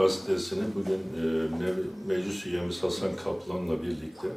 gazetesini bugün e, meclis üyemiz Hasan Kaplan'la birlikte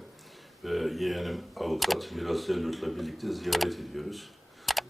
ve yeğenim avukat Miras Zellur'la birlikte ziyaret ediyoruz.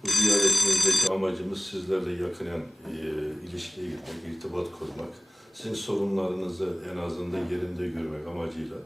Bu ziyaretimizdeki amacımız sizlerle yakinen e, ilişkiye girmek, irtibat kurmak, sizin sorunlarınızı en azından yerinde görmek amacıyla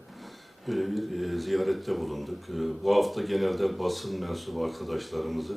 böyle bir e, ziyarette bulunduk. E, bu hafta genelde basın mensubu arkadaşlarımızı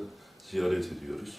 ziyaret ediyoruz.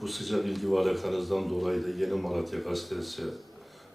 Bu sıcak ilgi ve alakanızdan dolayı da Yeni Malatya Gazetesi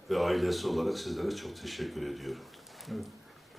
ve ailesi olarak sizlere çok teşekkür ediyorum.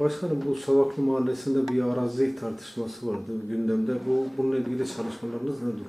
Başkanım bu Savaklı Mahallesi'nde bir arazi tartışması vardı gündemde. Bu bununla ilgili çalışmalarınız ne durumda?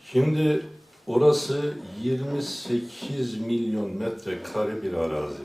Şimdi orası 28 milyon metrekare bir arazi.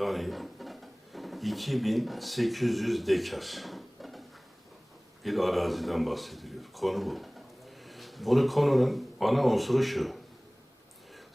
Yani 2800 dekar bir araziden bahsediliyor. Konu bu. Bunun konunun ana unsuru şu.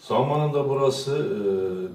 Zamanında burası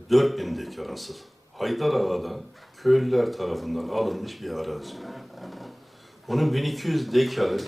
e, 4000 dekar asıl. Haydar Ağa'dan köylüler tarafından alınmış bir arazi. Bunun 1200 dekarı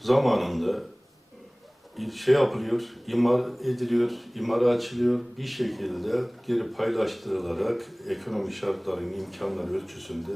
zamanında şey yapılıyor, imar ediliyor, imara açılıyor. Bir şekilde geri paylaştırılarak ekonomik şartların imkanları ölçüsünde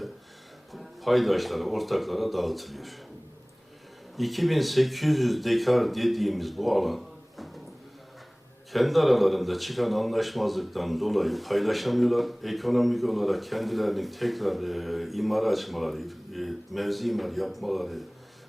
paydaşlara, ortaklara dağıtılıyor. 2800 dekar dediğimiz bu alan kendi aralarında çıkan anlaşmazlıktan dolayı paylaşamıyorlar. Ekonomik olarak kendilerinin tekrar e, imara açmaları, e, mevzi imar yapmaları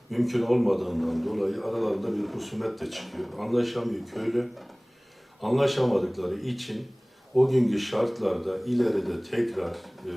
mümkün olmadığından dolayı aralarında bir husumet de çıkıyor. Anlaşamıyor köylü. Anlaşamadıkları için o günkü şartlarda ileride tekrar e,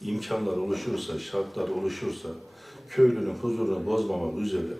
imkanlar oluşursa, şartlar oluşursa köylünün huzurunu bozmamak üzere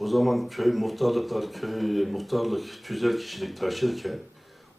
o zaman köy muhtarlıklar, köy muhtarlık, tüzel kişilik taşırken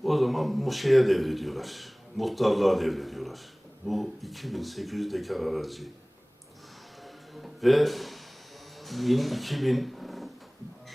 o zaman şeye devrediyorlar. Muhtarlığa devrediyorlar. Bu 2800 dekar arazi. Ve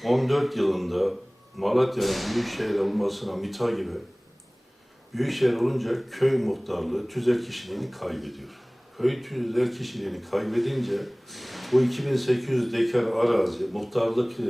2014 yılında Malatya'nın büyükşehir olmasına mita gibi büyükşehir olunca köy muhtarlığı tüzel kişiliğini kaybediyor. Köy tüzel kişiliğini kaybedince bu 2800 dekar arazi muhtarlık e,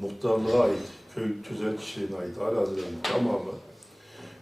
muhtarlığa ait köy tüzel kişiliğine ait arazilerin tamamı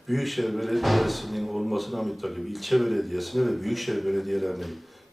Büyükşehir Belediyesi'nin olmasına mütakip ilçe belediyesine ve büyükşehir belediyelerine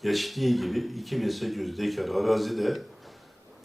geçtiği gibi 2800 dekar arazi de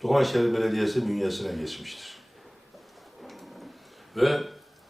Doğanşehir Belediyesi bünyesine geçmiştir. Ve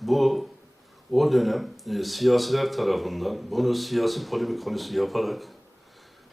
bu o dönem e, siyasiler tarafından bunu siyasi polemik konusu yaparak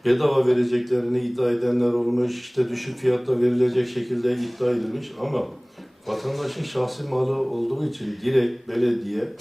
bedava vereceklerini iddia edenler olmuş, işte düşük fiyatta verilecek şekilde iddia edilmiş ama vatandaşın şahsi malı olduğu için direkt belediye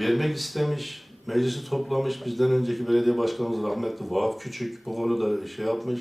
vermek istemiş, meclisi toplamış. Bizden önceki belediye başkanımız rahmetli Vahap Küçük bu konuda şey yapmış.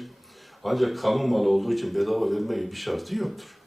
Ancak kamu malı olduğu için bedava verme gibi bir şartı yoktur.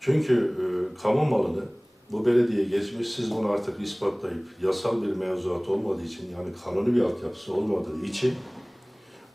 Çünkü e, kamu malını bu belediye geçmiş, siz bunu artık ispatlayıp yasal bir mevzuat olmadığı için yani kanuni bir altyapısı olmadığı için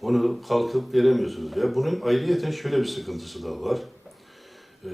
onu kalkıp veremiyorsunuz. Ve bunun ayrıyeten şöyle bir sıkıntısı da var. Ee,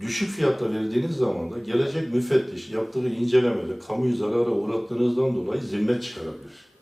düşük fiyatta verdiğiniz zaman da gelecek müfettiş yaptığı incelemede kamuyu zarara uğrattığınızdan dolayı zimmet çıkarabilir.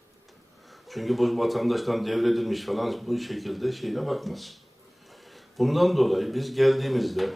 Çünkü bu vatandaştan devredilmiş falan bu şekilde şeyine bakmaz. Bundan dolayı biz geldiğimizde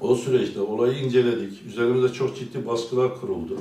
o süreçte olayı inceledik. Üzerimize çok ciddi baskılar kuruldu.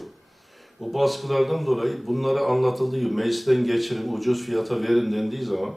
Bu baskılardan dolayı bunlara anlatıldığı meclisten geçirin, ucuz fiyata verin dendiği zaman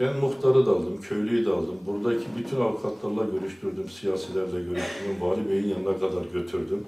ben muhtarı da aldım, köylüyü de aldım. Buradaki bütün avukatlarla görüştürdüm, siyasilerle görüştürdüm, vali beyin yanına kadar götürdüm.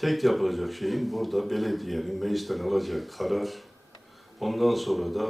Tek yapılacak şeyin burada belediyenin meclisten alacağı karar, ondan sonra da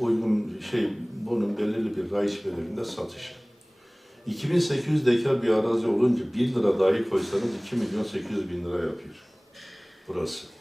uygun şey, bunun belirli bir rayiç bedelinde satış. 2800 dekar bir arazi olunca 1 lira dahi koysanız 2 milyon 800 bin lira yapıyor burası.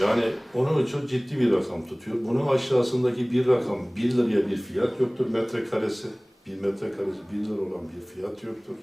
Yani onun için ciddi bir rakam tutuyor. Bunun aşağısındaki bir rakam 1 liraya bir fiyat yoktur metrekaresi. Bir metrekaresi 1 lira olan bir fiyat yoktur.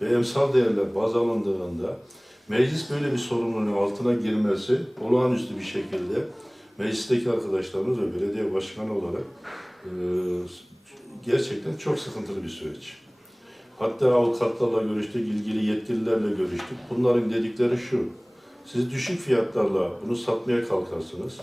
Ve emsal değerler baz alındığında meclis böyle bir sorumluluğun altına girmesi olağanüstü bir şekilde meclisteki arkadaşlarımız ve belediye başkanı olarak e, gerçekten çok sıkıntılı bir süreç. Hatta avukatlarla görüştük, ilgili yetkililerle görüştük. Bunların dedikleri şu, siz düşük fiyatlarla bunu satmaya kalkarsınız.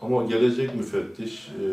Ama gelecek müfettiş e,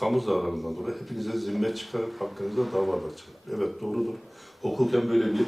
kamu zararından dolayı hepinize zimmet çıkarıp hakkınızda dava da açar. Evet doğrudur. Hukuken böyle bir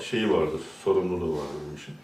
şeyi vardır, sorumluluğu vardır bu işin.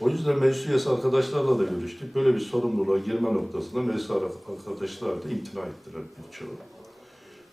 O yüzden meclis üyesi arkadaşlarla da görüştük. Böyle bir sorumluluğa girme noktasında meclis arkadaşlar da imtina ettiler birçoğu.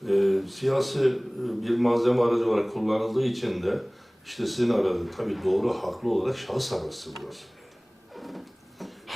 Ee, siyasi e, bir malzeme aracı olarak kullanıldığı için de işte sizin aradığınız tabii doğru, haklı olarak şahıs arası burası.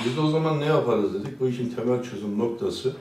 Biz de o zaman ne yaparız dedik. Bu işin temel çözüm noktası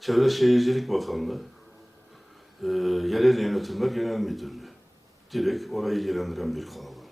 Çevre Şehircilik Bakanlığı, e, Yerel Yönetimler Genel Müdürlüğü. Direkt orayı ilgilendiren bir konu var.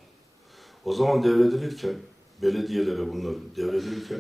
O zaman devredilirken, belediyelere bunlar devredilirken,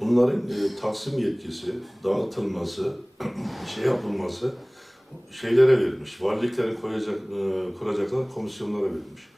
bunların e, taksim yetkisi, dağıtılması, şey yapılması şeylere verilmiş. Valiliklerin koyacak, e, kuracakları komisyonlara verilmiş.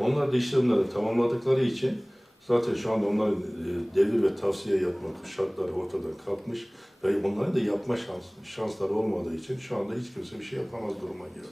Onlar da işlemleri tamamladıkları için zaten şu anda onların e, devir ve tavsiye yapma şartları ortadan kalkmış ve onların da yapma şans, şansları olmadığı için şu anda hiç kimse bir şey yapamaz duruma geldi.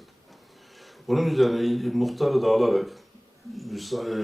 Bunun üzerine il- muhtarı da alarak e,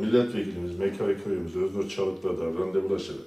milletvekilimiz, Mekai köyümüz Öznur Çalık'la da randevulaşarak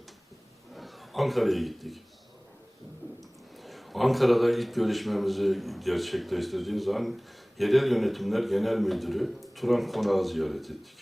Ankara'ya gittik. Ankara'da ilk görüşmemizi gerçekleştirdiğimiz zaman Yerel Yönetimler Genel Müdürü Turan Konağı ziyaret ettik.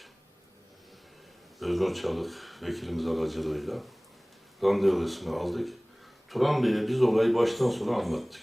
Öznur Çalık vekilimiz aracılığıyla randevusunu aldık. Turan Bey'e biz olayı baştan sona anlattık.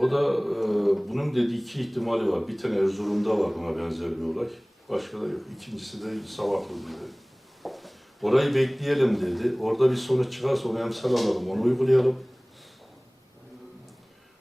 O da e, bunun dediği iki ihtimali var. Bir tane Erzurum'da var buna benzer bir olay. Başka da yok. İkincisi de Savaklı dedi. Orayı bekleyelim dedi. Orada bir sonuç çıkarsa onu emsal alalım, onu uygulayalım.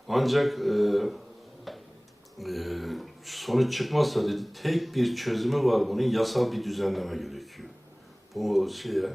Ancak e, e, sonuç çıkmazsa dedi tek bir çözümü var bunun yasal bir düzenleme gerekiyor. Bu şeye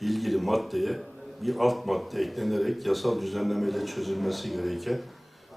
ilgili maddeye bir alt madde eklenerek yasal düzenlemeyle çözülmesi gereken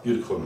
bir konu.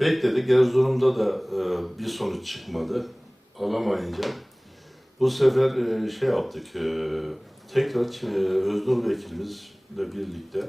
Bekledik. Erzurum'da da e, bir sonuç çıkmadı. Alamayınca bu sefer e, şey yaptık. E, tekrar e, Öznur Vekilimizle birlikte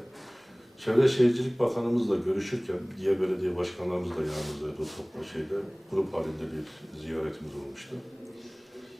Çevre Şehircilik Bakanımızla görüşürken diğer belediye başkanlarımız da yanımızdaydı o toplu şeyde grup halinde bir ziyaretimiz olmuştu.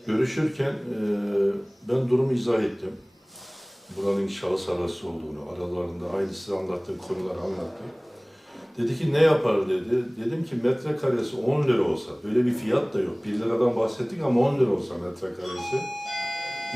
Görüşürken e, ben durumu izah ettim. Buranın şahıs arası olduğunu, aralarında aynı size anlattığım konuları anlattım. Dedi ki ne yapar dedi. Dedim ki metrekaresi 10 lira olsa, böyle bir fiyat da yok. 1 liradan bahsettik ama 10 lira olsa metrekaresi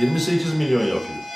28 milyon yapıyor.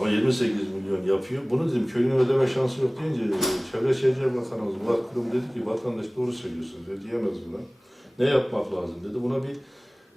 Ama 28 milyon yapıyor. Bunu dedim köyün ödeme şansı yok deyince e, Çevre Şehircilik Bakanımız Murat Kurum dedi ki vatandaş doğru söylüyorsun dedi diyemez buna. Ne yapmak lazım dedi. Buna bir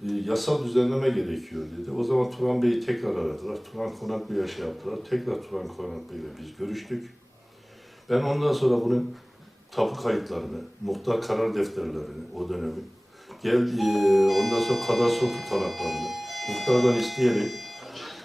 e, yasal düzenleme gerekiyor dedi. O zaman Turan Bey'i tekrar aradılar. Turan Konak Bey'e şey yaptılar. Tekrar Turan Konak Bey'le biz görüştük. Ben ondan sonra bunun tapu kayıtlarını, muhtar karar defterlerini o dönemin geldi ondan sonra kadastro tutanaklarını muhtardan isteyerek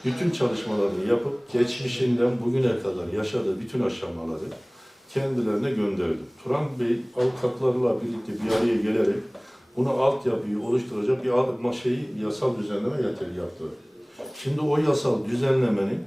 bütün çalışmalarını yapıp geçmişinden bugüne kadar yaşadığı bütün aşamaları kendilerine gönderdim. Turan Bey avukatlarla birlikte bir araya gelerek bunu altyapıyı oluşturacak bir şeyi yasal düzenleme yeter yaptılar. Şimdi o yasal düzenlemenin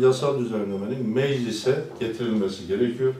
yasal düzenlemenin meclise getirilmesi gerekiyor.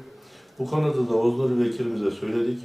Bu konuda da Oznur Vekilimize söyledik.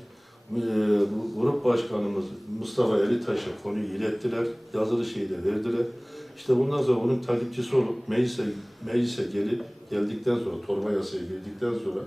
Bu Grup Başkanımız Mustafa Elitaş'a konuyu ilettiler. Yazılı şeyi de verdiler. İşte bundan sonra onun takipçisi olup meclise, meclise gelip geldikten sonra, torba yasaya girdikten sonra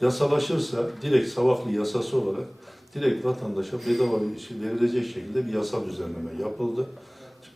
yasalaşırsa direkt Savaklı yasası olarak direkt vatandaşa bedava bir şey verilecek şekilde bir yasal düzenleme yapıldı.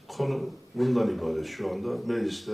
Konu bundan ibaret şu anda. Mecliste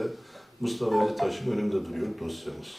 Mustafa Ali Taş'ın önünde duruyor dosyamız.